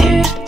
here.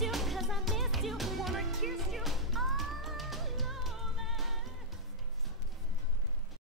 you, cause I missed you.